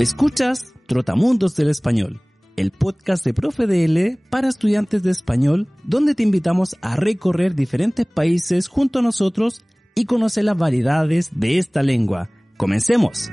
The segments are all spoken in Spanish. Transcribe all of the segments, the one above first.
Escuchas Trotamundos del Español, el podcast de Profe DL para estudiantes de español, donde te invitamos a recorrer diferentes países junto a nosotros y conocer las variedades de esta lengua. ¡Comencemos!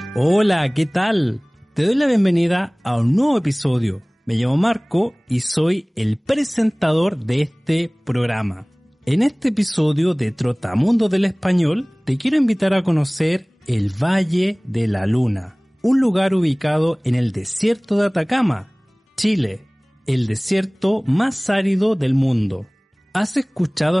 Hola, ¿qué tal? Te doy la bienvenida a un nuevo episodio. Me llamo Marco y soy el presentador de este programa. En este episodio de Trotamundo del Español te quiero invitar a conocer el Valle de la Luna, un lugar ubicado en el desierto de Atacama, Chile, el desierto más árido del mundo. ¿Has escuchado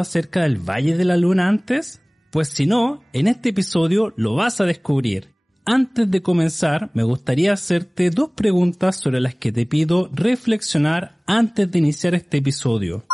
acerca del Valle de la Luna antes? Pues si no, en este episodio lo vas a descubrir. Antes de comenzar, me gustaría hacerte dos preguntas sobre las que te pido reflexionar antes de iniciar este episodio.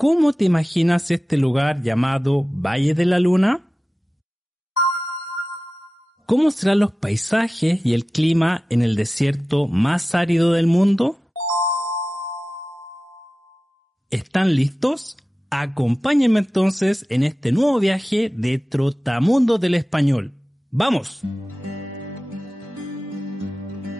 ¿Cómo te imaginas este lugar llamado Valle de la Luna? ¿Cómo serán los paisajes y el clima en el desierto más árido del mundo? ¿Están listos? Acompáñenme entonces en este nuevo viaje de Trotamundo del Español. ¡Vamos!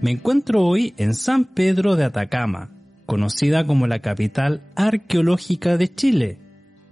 Me encuentro hoy en San Pedro de Atacama, conocida como la capital arqueológica de Chile,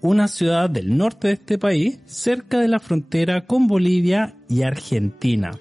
una ciudad del norte de este país, cerca de la frontera con Bolivia y Argentina.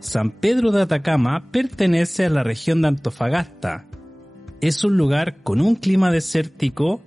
San Pedro de Atacama pertenece a la región de Antofagasta. Es un lugar con un clima desértico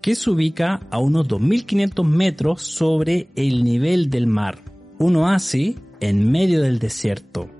que se ubica a unos 2.500 metros sobre el nivel del mar, un oasis en medio del desierto.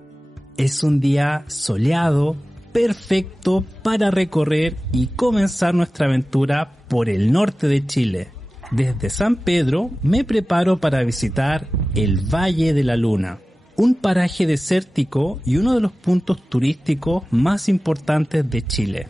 Es un día soleado, perfecto para recorrer y comenzar nuestra aventura por el norte de Chile. Desde San Pedro me preparo para visitar el Valle de la Luna, un paraje desértico y uno de los puntos turísticos más importantes de Chile.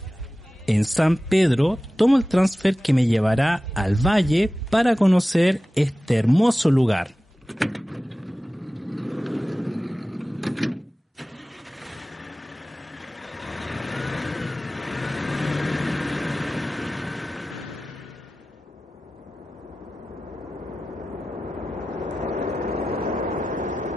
En San Pedro tomo el transfer que me llevará al valle para conocer este hermoso lugar.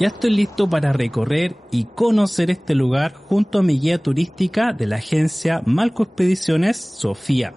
Ya estoy listo para recorrer y conocer este lugar junto a mi guía turística de la agencia Malco Expediciones, Sofía.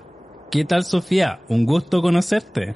¿Qué tal Sofía? Un gusto conocerte.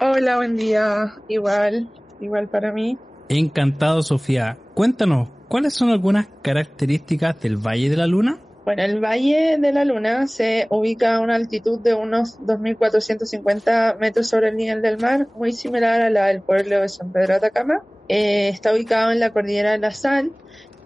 Hola, buen día. Igual, igual para mí. Encantado Sofía. Cuéntanos, ¿cuáles son algunas características del Valle de la Luna? Bueno, el Valle de la Luna se ubica a una altitud de unos 2.450 metros sobre el nivel del mar, muy similar a la del pueblo de San Pedro de Atacama. Eh, está ubicado en la cordillera de la Sal,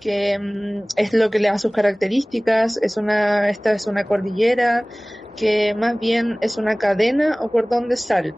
que mm, es lo que le da sus características. Es una, esta es una cordillera que más bien es una cadena o cordón de sal.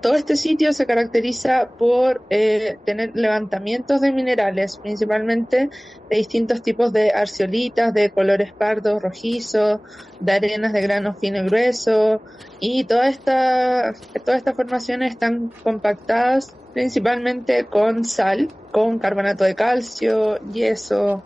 Todo este sitio se caracteriza por eh, tener levantamientos de minerales, principalmente de distintos tipos de arciolitas, de colores pardos, rojizos, de arenas de grano fino y grueso, y toda esta, todas estas formaciones están compactadas principalmente con sal, con carbonato de calcio, yeso,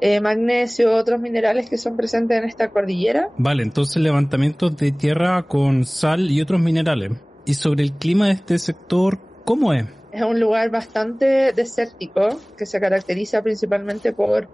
eh, magnesio, otros minerales que son presentes en esta cordillera. Vale, entonces levantamientos de tierra con sal y otros minerales. Y sobre el clima de este sector, ¿cómo es? Es un lugar bastante desértico que se caracteriza principalmente por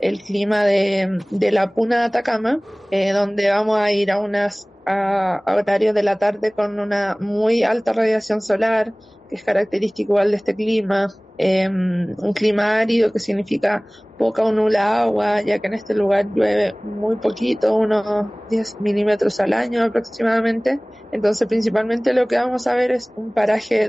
el clima de, la Puna de Atacama, eh, donde vamos a ir a unas a, horarios de la tarde con una muy alta radiación solar, que es característico igual de este clima, em, un clima árido que significa poca o nula agua, ya que en este lugar llueve muy poquito, unos 10 milímetros al año aproximadamente. Entonces principalmente lo que vamos a ver es un paraje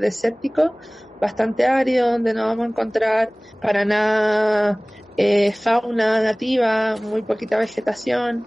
desértico bastante árido, donde no vamos a encontrar para nada eh, fauna nativa, muy poquita vegetación,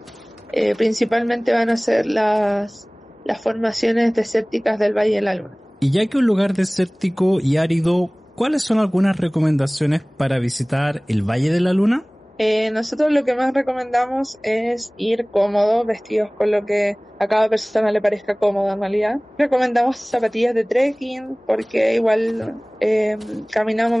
eh, principalmente van a ser las, las formaciones desérticas del Valle de la Luna. Y ya que un lugar desértico y árido, ¿cuáles son algunas recomendaciones para visitar el Valle de la Luna? Eh, nosotros lo que más recomendamos es ir cómodos, vestidos con lo que a cada persona le parezca cómodo en realidad. Recomendamos zapatillas de trekking porque igual eh, caminamos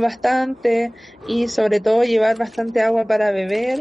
bastante y sobre todo llevar bastante agua para beber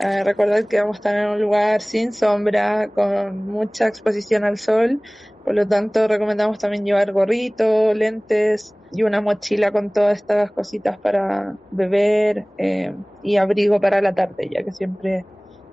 eh, recordar que vamos a estar en un lugar sin sombra, con mucha exposición al sol Por lo tanto, recomendamos también llevar gorrito, lentes y una mochila con todas estas cositas para beber eh, y abrigo para la tarde, ya que siempre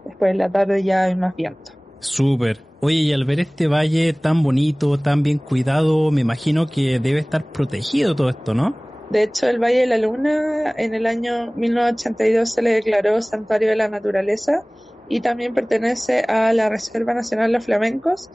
después de la tarde ya hay más viento. Súper. Oye, y al ver este valle tan bonito, tan bien cuidado, me imagino que debe estar protegido todo esto, ¿no? De hecho, el Valle de la Luna en el año 1982 se le declaró Santuario de la Naturaleza y también pertenece a la Reserva Nacional Los Flamencos.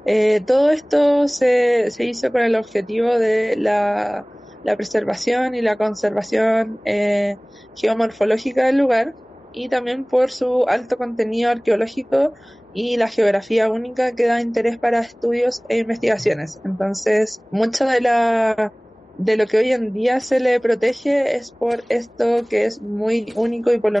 Eh, todo esto se, se, hizo con el objetivo de la, la preservación y la conservación eh, geomorfológica del lugar y también por su alto contenido arqueológico y la geografía única que da interés para estudios e investigaciones. Entonces, mucho de la de lo que hoy en día se le protege es por esto que es muy único y por lo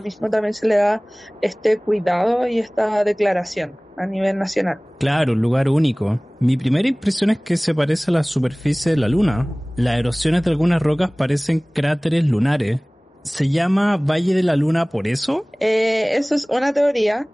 mismo también se le da este cuidado y esta declaración a nivel nacional. Claro, un lugar único. Mi primera impresión es que se parece a la superficie de la Luna. Las erosiones de algunas rocas parecen cráteres lunares. ¿Se llama Valle de la Luna por eso? Eh, eso es una teoría,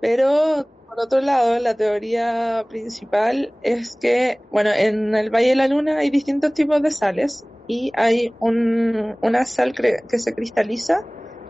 pero por otro lado, la teoría principal es que, bueno, en el Valle de la Luna hay distintos tipos de sales y hay un, una sal que se cristaliza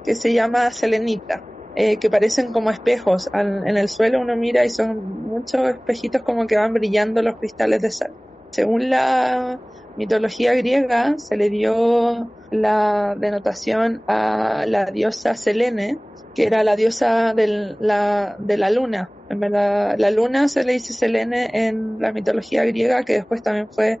que se llama selenita, eh, que parecen como espejos. en el suelo uno mira y son muchos espejitos como que van brillando los cristales de sal. Según la mitología griega, se le dio la denotación a la diosa Selene, que era la diosa la, de la luna. En verdad, la luna se le dice Selene en la mitología griega, que después también fue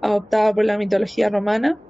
adoptada por la mitología romana.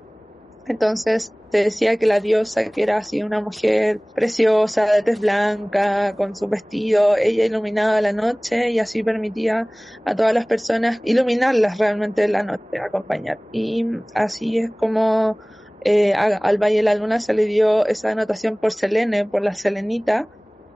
Entonces, te decía que la diosa, que era así una mujer preciosa, de tez blanca, con su vestido, ella iluminaba la noche y así permitía a todas las personas iluminarlas realmente en la noche, acompañar. Y así es como eh, al Valle de la Luna se le dio esa anotación por Selene, por la Selenita,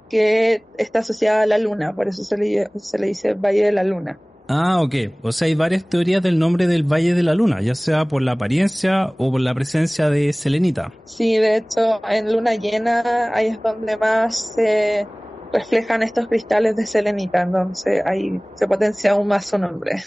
que está asociada a la Luna, por eso se le, se le dice Valle de la Luna. Ah, ok. O sea, hay varias teorías del nombre del Valle de la Luna, ya sea por la apariencia o por la presencia de Selenita. Sí, de hecho, en luna llena ahí es donde más se reflejan estos cristales de Selenita, entonces ahí se potencia aún más su nombre.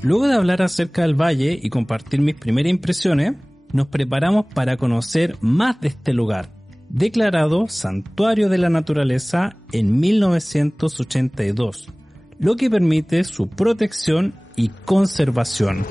Luego de hablar acerca del valle y compartir mis primeras impresiones, nos preparamos para conocer más de este lugar, declarado Santuario de la Naturaleza en 1982, lo que permite su protección y conservación.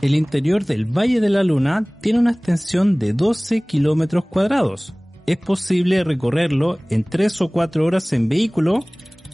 El interior del Valle de la Luna tiene una extensión de 12 kilómetros cuadrados. Es posible recorrerlo en 3 o 4 horas en vehículo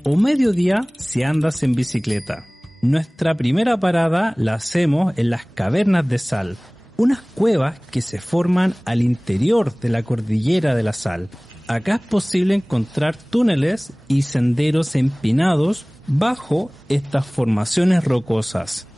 o mediodía si andas en bicicleta. Nuestra primera parada la hacemos en las cavernas de sal, unas cuevas que se forman al interior de la cordillera de la sal. Acá es posible encontrar túneles y senderos empinados bajo estas formaciones rocosas.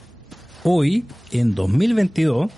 Hoy, en 2022,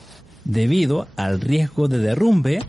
debido al riesgo de derrumbe,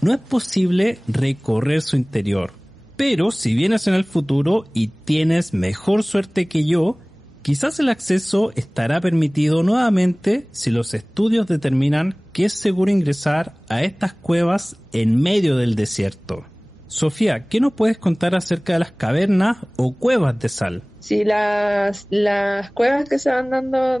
no es posible recorrer su interior. Pero si vienes en el futuro y tienes mejor suerte que yo, quizás el acceso estará permitido nuevamente si los estudios determinan que es seguro ingresar a estas cuevas en medio del desierto. Sofía, ¿qué nos puedes contar acerca de las cavernas o cuevas de sal? Sí, las, las cuevas que se van dando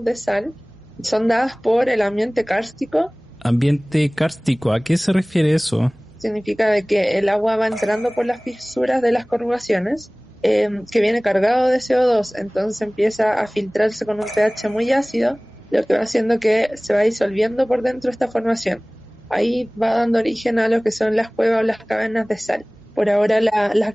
de sal son dadas por el ambiente kárstico. Ambiente kárstico, ¿a qué se refiere eso? significa de que el agua va entrando por las fisuras de las corrugaciones, em, que viene cargado de CO2, entonces empieza a filtrarse con un pH muy ácido, lo que va haciendo que se va disolviendo por dentro esta formación. Ahí va dando origen a lo que son las cuevas o las cavernas de sal. Por ahora las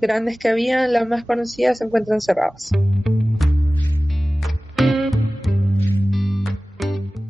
grandes que habían, las más conocidas, se encuentran cerradas.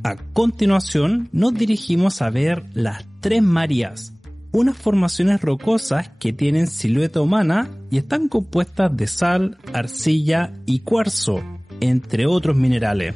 A continuación, nos dirigimos a ver las Tres Marías, unas formaciones rocosas que tienen silueta humana y están compuestas de sal, arcilla y cuarzo, entre otros minerales.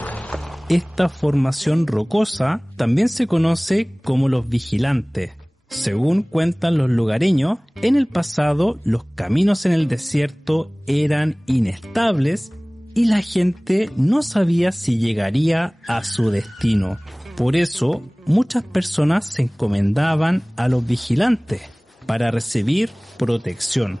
Esta formación rocosa también se conoce como los vigilantes. Según cuentan los lugareños, en el pasado los caminos en el desierto eran inestables y la gente no sabía si llegaría a su destino. Por eso, muchas personas se encomendaban a los vigilantes para recibir protección.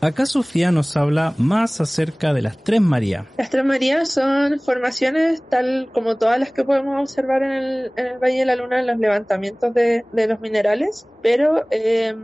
Acá Sofía nos habla más acerca de las Tres Marías. Las Tres Marías son formaciones tal como todas las que podemos observar en el, Valle de la Luna en los levantamientos de, los minerales, pero eh,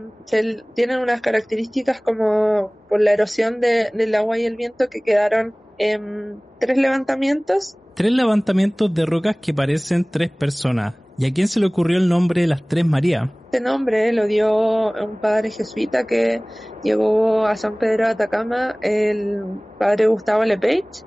tienen unas características como por la erosión del agua y el viento que quedaron en tres levantamientos. Tres levantamientos de rocas que parecen tres personas. ¿Y a quién se le ocurrió el nombre de las Tres Marías? Este nombre lo dio un padre jesuita que llegó a San Pedro de Atacama, el padre Gustavo Lepage.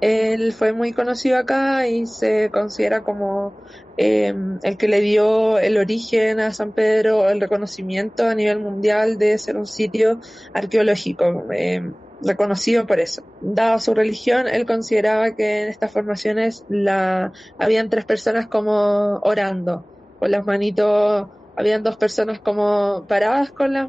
Él fue muy conocido acá y se considera como em, el que le dio el origen a San Pedro, el reconocimiento a nivel mundial de ser un sitio arqueológico. Em, reconocido por eso. Dado su religión, él consideraba que en estas formaciones la, habían tres personas como orando, con las manitos, habían dos personas como paradas con las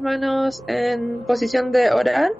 manos en posición de orar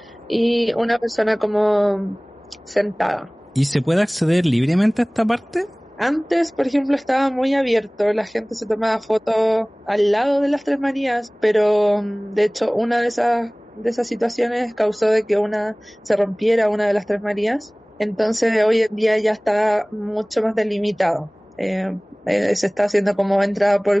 y una persona como sentada. ¿Y se puede acceder libremente a esta parte? Antes, por ejemplo, estaba muy abierto, la gente se tomaba fotos al lado de las Tres Marías, pero de hecho una de esas de esas situaciones causó de que una se rompiera una de las tres Marías. Entonces hoy en día ya está mucho más delimitado. Eh, eh, se está haciendo como entrada por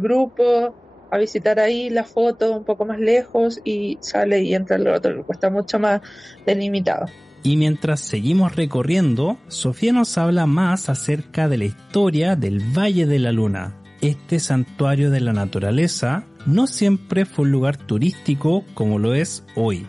grupo, a visitar ahí la foto un poco más lejos y sale y entra el otro grupo. Está mucho más delimitado. Y mientras seguimos recorriendo, Sofía nos habla más acerca de la historia del Valle de la Luna, este santuario de la naturaleza no siempre fue un lugar turístico como lo es hoy.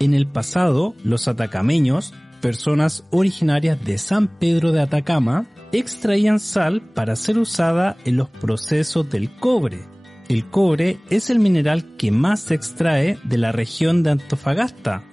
En el pasado, los atacameños, personas originarias de San Pedro de Atacama, extraían sal para ser usada en los procesos del cobre. El cobre es el mineral que más se extrae de la región de Antofagasta,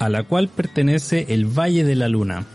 a la cual pertenece el Valle de la Luna,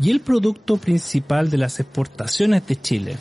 y el producto principal de las exportaciones de Chile.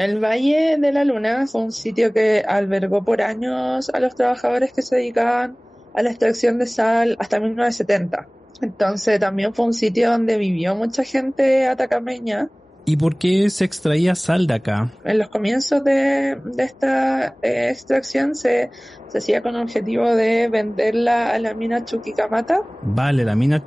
El Valle de la Luna fue un sitio que albergó por años a los trabajadores que se dedicaban a la extracción de sal hasta 1970. Entonces también fue un sitio donde vivió mucha gente atacameña. ¿Y por qué se extraía sal de acá? En los comienzos de, esta eh, extracción se, se hacía con el objetivo de venderla a la mina Chuquicamata. Vale, la mina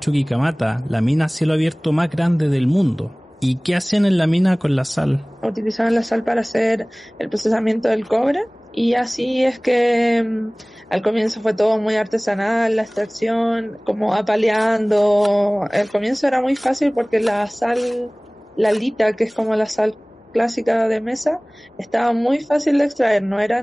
Chuquicamata, la mina cielo abierto más grande del mundo. ¿Y qué hacían en la mina con la sal? Utilizaban la sal para hacer el procesamiento del cobre y así es que mm, al comienzo fue todo muy artesanal, la extracción, como apaleando. El comienzo era muy fácil porque la sal, la lita, que es como la sal clásica de mesa, estaba muy fácil de extraer, no era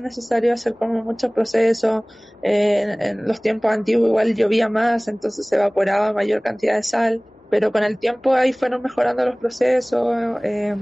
necesario hacer como muchos procesos. en los tiempos antiguos igual llovía más, entonces se evaporaba mayor cantidad de sal pero con el tiempo ahí fueron mejorando los procesos, eh,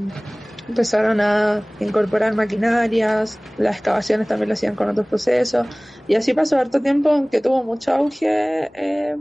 empezaron a incorporar maquinarias, las excavaciones también lo hacían con otros procesos, y así pasó harto tiempo en que tuvo mucho auge eh,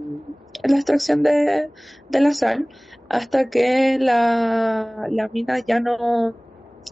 la extracción de, la sal, hasta que la, la mina ya no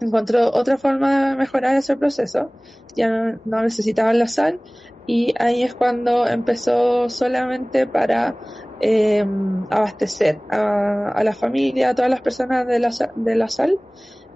encontró otra forma de mejorar ese proceso, ya no, no necesitaban la sal, y ahí es cuando empezó solamente para eh, abastecer a, la familia, a todas las personas de la, de la sal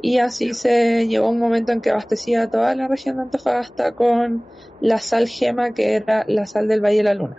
y así se llegó un momento en que abastecía toda la región de Antofagasta con la sal gema que era la sal del Valle de la Luna.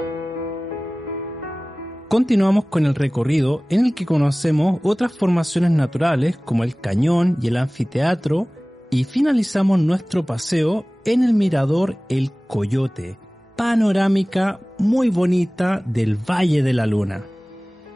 Continuamos con el recorrido en el que conocemos otras formaciones naturales como el cañón y el anfiteatro y finalizamos nuestro paseo en el mirador El Coyote, panorámica muy bonita del Valle de la Luna.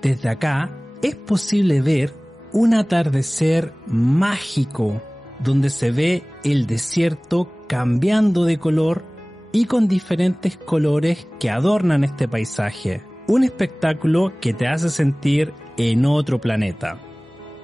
Desde acá es posible ver un atardecer mágico donde se ve el desierto cambiando de color y con diferentes colores que adornan este paisaje. Un espectáculo que te hace sentir en otro planeta.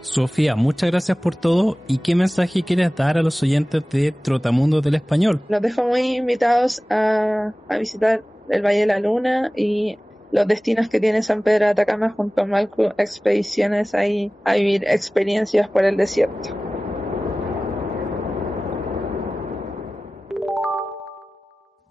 Sofía, muchas gracias por todo y qué mensaje quieres dar a los oyentes de Trotamundo del Español. Los dejo muy invitados a, visitar el Valle de la Luna y los destinos que tiene San Pedro de Atacama junto a Malcu Expediciones ahí a vivir experiencias por el desierto.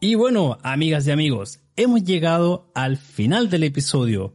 Y bueno, amigas y amigos, hemos llegado al final del episodio.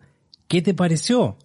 ¿Qué te pareció?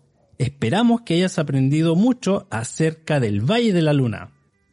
Esperamos que hayas aprendido mucho acerca del Valle de la Luna.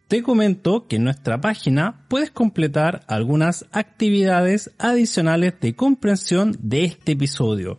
Te comento que en nuestra página puedes completar algunas actividades adicionales de comprensión de este episodio.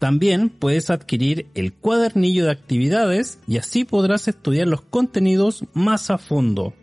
También puedes adquirir el cuadernillo de actividades y así podrás estudiar los contenidos más a fondo.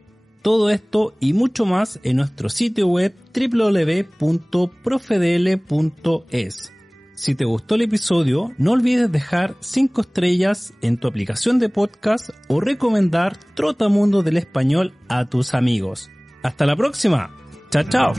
Todo esto y mucho más en nuestro sitio web www.profedl.es. Si te gustó el episodio, no olvides dejar 5 estrellas en tu aplicación de podcast o recomendar Trotamundo del Español a tus amigos. Hasta la próxima. Chao, chao.